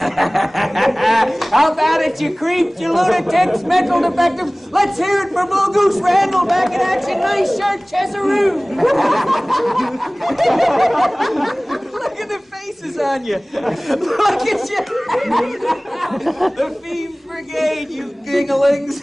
How about it, you creeps, you lunatics, mental defectives? Let's hear it for Bull Goose Randle back in action. Nice shirt, Chesaroo. Look at the faces on you. Look at you. the Fiends Brigade, you ginglings.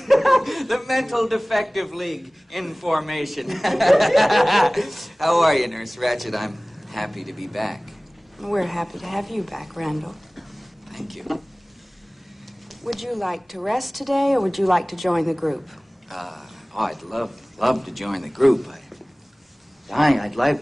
the Mental Defective League in formation. How are you, Nurse Ratched? I'm happy to be back. We're happy to have you back, Randle. Thank you. Would you like to rest today, or would you like to join the group? Uh, oh, I'd love, love to join the group. I, I, I'd like,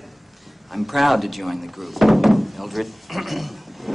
I'm proud to join the group. Mildred.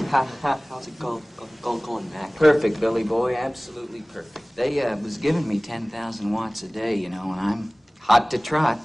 How, how, how's it go, go, go, going, Mac? Perfect, Billy boy. Absolutely perfect. They uh, was giving me 10,000 watts a day, you know, and I'm hot to trot.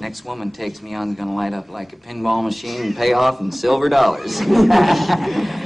Next woman takes me on, is gonna light up like a pinball machine and pay off in silver dollars.